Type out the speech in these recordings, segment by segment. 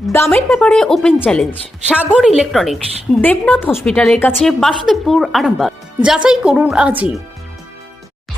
দামের ব্যাপারে open challenge, Sagar electronics, Debnath হসপিটালের কাছে বাসুদেবপুর, আরামবাগ। যাচাই করুন আজই।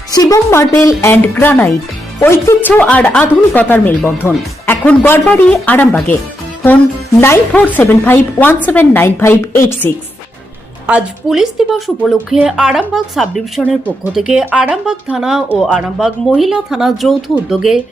শিবম মার্বেল অ্যান্ড গ্রানাইট, ঐতিহ্য আর আধুনিকতার মেলবন্ধন। এখন গড়বাড়ি, আরামবাগে। Phone nine four seven five one seven nine five eight six. আজ পুলিশ দিবস উপলক্ষে আরামবাগ সাব ডিভিশনের পক্ষ থেকে আরামবাগ থানা ও আরামবাগ মহিলা থানা যৌথ উদ্যোগে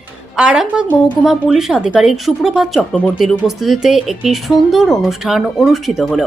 আরামবাগ মহকুমা পুলিশ আধিকারিক সুপ্রভাত চক্রবর্তীর উপস্থিতিতে একটি সুন্দর অনুষ্ঠান অনুষ্ঠিত হলো।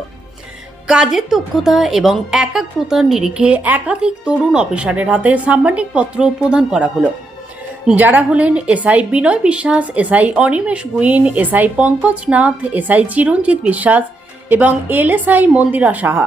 কাজের দক্ষতা এবং একাগ্রতার নিরিখে একাধিক তরুণ অফিসারের হাতে সাম্মানিক পত্র প্রদান করা হলো। যারা হলেন SI Binoy Biswas, SI Animesh Guin, SI Pankaj Nath, SI Chiranjit Biswas এবং এলএসআই মন্দিরা সাহা।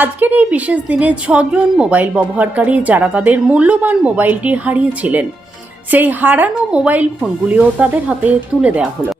আজকের এই বিশেষ দিনে ছজন মোবাইল ব্যবহারকারী যারা তাদের মূল্যবান মোবাইলটি হারিয়েছিলেন। সেই হারানো মোবাইল ফোনগুলিও তাদের হাতে তুলে দেওয়া হলো।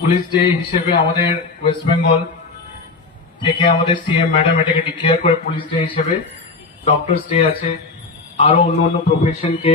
পুলিশ ডে হিসেবে আমাদের ওয়েস্ট বেঙ্গল থেকে আমাদের সিএম, ম্যাডাম এটাকে ডিক্লেয়ার করে পুলিশ ডে হিসেবে ডক্টরস ডে আছে, আরও অন্য অন্য প্রফেশনকে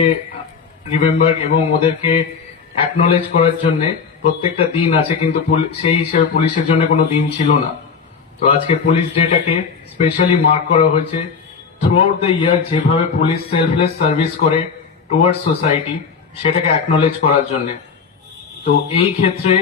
রিমেম্বার এবং ওদেরকে অ্যাকনোলেজ করার জন্য প্রত্যেকটা দিন আছে, কিন্তু সেই হিসেবে পুলিশের জন্য কোনো দিন ছিল না। তো আজকে পুলিশ ডেটাকে স্পেশালি মার্ক করা হয়েছে। থ্রু আউট দ্য ইয়ার যেভাবে পুলিশ সেলফলেস সার্ভিস করে টুয়ার্ডস সোসাইটি সেটাকে অ্যাকনোলেজ করার জন্য। তো এই ক্ষেত্রে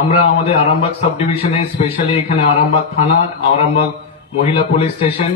আমরা আমাদের আরামবাগ সাব ডিভিশনে স্পেশালি এখানে আরামবাগ থানা, আরামবাগ মহিলা পুলিশ স্টেশন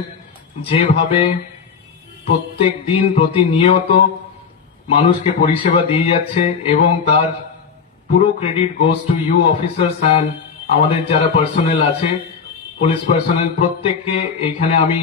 যেভাবে প্রত্যেক দিন প্রতিনিয়ত মানুষকে পরিষেবা দিয়ে যাচ্ছে এবং তার পুরো credit goes to you officers and আমাদের যারা পার্সোনেল আছে পুলিশ পার্সোনেল প্রত্যেককে এইখানে আমি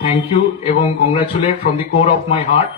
থ্যাংক ইউ এবং congratulate from the core of my heart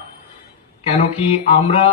কেন কি আমরা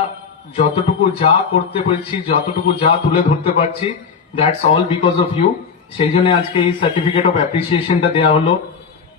যতটুকু যা করতে পেরেছি, যতটুকু যা তুলে ধরতে পারছি that's all because of you সেই জন্য আজকে এই সার্টিফিকেট অফ অ্যাপ্রিসিয়েশনটা দেওয়া হলো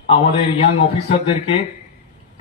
আমাদের ইয়াং অফিসারদেরকে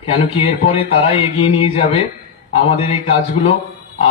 কেন কি এরপরে তারাই এগিয়ে নিয়ে যাবে আমাদের এই কাজগুলো।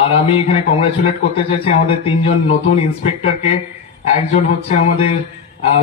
আর আমি এখানে কংগ্রাচুলেট করতে চাইছি আমাদের তিনজন নতুন ইন্সপেক্টরকে একজন হচ্ছে আমাদের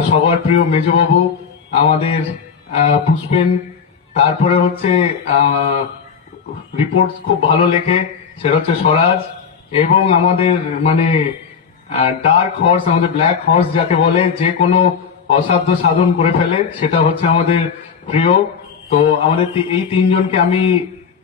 সবার প্রিয় মেজবাবু, আমাদের পুষ্পেন, তারপরে হচ্ছে রিপোর্টস খুব ভালো লেখে, সেটা হচ্ছে স্বরাজ এবং আমাদের মানে ডার্ক হর্স আমাদের ব্ল্যাক হর্স যাকে বলে, যে কোনো অসাধ্য সাধন করে ফেলে, সেটা হচ্ছে আমাদের প্রিয়। তো আমাদের এই তিনজনকে আমি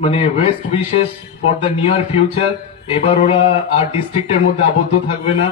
মানে best wishes for the near future এবার ওরা আর ডিস্ট্রিক্টের মধ্যে আবদ্ধ থাকবে না।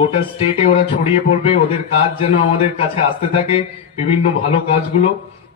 গোটা স্টেটে ওরা ছড়িয়ে পড়বে, ওদের কাজ যেন আমাদের কাছে আসতে থাকে, বিভিন্ন ভালো কাজগুলো।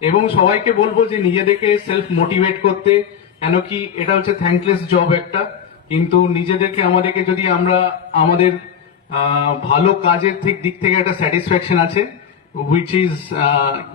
এবং সবাইকে বলব যে নিজেদেরকে সেলফ মোটিভেট করতে কেন কি এটা হচ্ছে থ্যাঙ্কলেস জব একটা। কিন্তু নিজেদেরকে, আমাদেরকে যদি আমরা আমাদের ভালো কাজের ঠিক দিক থেকে একটা স্যাটিসফ্যাকশন আছে হুইচ ইজ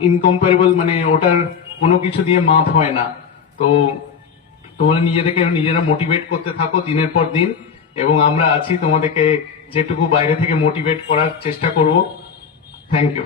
ইনকম্পারেবল মানে ওটার কোনো কিছু দিয়ে মাপ হয় না। তো তোমরা নিজেদেরকে নিজেরা মোটিভেট করতে থাকো দিনের পর দিন। এবং আমরা আছি তোমাদেরকে যেটুকু বাইরে থেকে মোটিভেট করার চেষ্টা করব। Thank you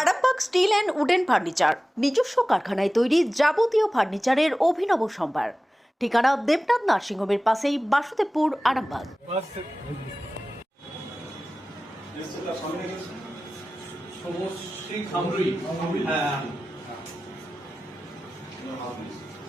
Arambagh steel and wooden furniture নিজস্ব কারখানায় তৈরি যাবতীয় ফার্নিচারের অভিনব সম্ভার। ঠিকানা দেবনাথ নার্সিংহোমের পাশেই বাসুদেবপুর আরামবাগ।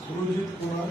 সুরজিৎ কুমার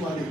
মালিক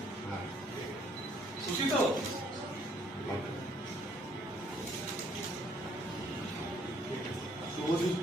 খুশি তো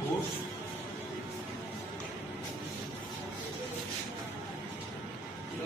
ঘোষ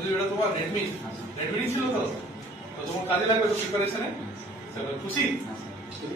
এটা তোমার রেডমি রেডমি ছিল তো তো তোমার কাজে লাগবে তো প্রিপারেশনে খুশি তুমি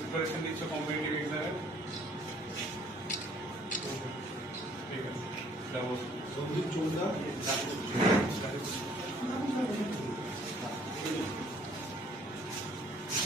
প্রিপারেশন দিচ্ছ কম্পিটিটিভ এক্সামে ঠিক আছে যাব সন্দীপ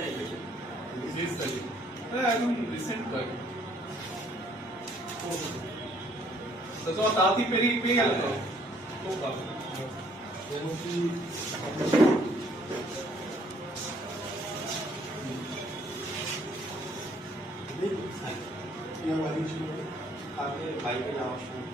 বলেছিল তেইশ তারিখ হ্যাঁ একদম রিসেন্ট তো একদম। তো তোমার তাড়াতাড়ি পেরিয়ে পেয়ে গেল তো খুব ভালো এবং কি বানিয়েছিল আগে বাইকে যাওয়ার সময়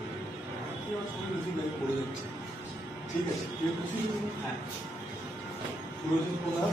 কি আমার সঙ্গে বেশি ব্যাগ পড়ে যাচ্ছে ঠিক আছে তুই খুশি হ্যাঁ পুরোজন প্রধান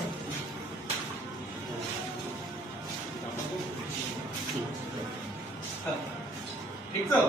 ঠিক তো?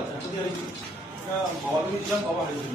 বাবা দিয়েছিলাম বাবা হারিয়ে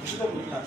কিছু তো বলি না।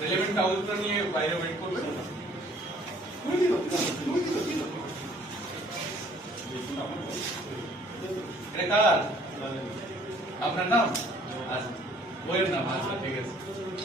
রেলেভেন্ট কাগজটা নিয়ে বাইরে ওয়েট করবে? এটা কার আপনার নাম? আচ্ছা। বইয়ের নাম আচ্ছা ঠিক আছে।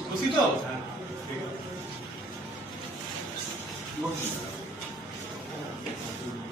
খুশি তো? হ্যাঁ ঠিক আছে।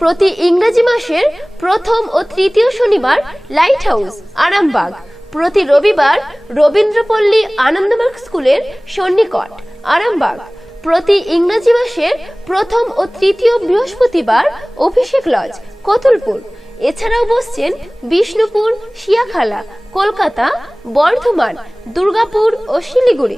প্রতি ইংরেজি মাসের প্রথম ও তৃতীয় শনিবার লাইট হাউস আরামবাগ। প্রতি রবিবার রবীন্দ্রপল্লী আনন্দবাগ স্কুলের সন্নিকট, আরামবাগ। প্রতি ইংরেজি মাসের প্রথম ও তৃতীয় বৃহস্পতিবার অভিষেক লজ কতুলপুর। এছাড়াও বসছেন বিষ্ণুপুর, শিয়াখালা, কলকাতা, বর্ধমান, দুর্গাপুর ও শিলিগুড়ি।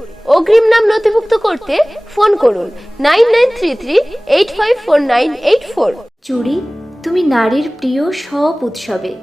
অগ্রিম নাম নথিভুক্ত করতে ফোন করুন nine nine three three eight five four nine eight four. চুরি? তুমি নারীর প্রিয় সব উৎসবে।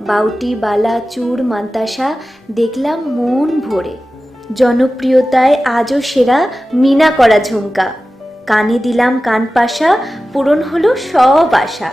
বাউটি, বালা, চুর, মান্তাসা, দেখলাম মন ভরে। জনপ্রিয়তায় আজও সেরা মিনা করা ঝুমকা। কানে দিলাম কান পাশা, পূরণ হলো সব আশা।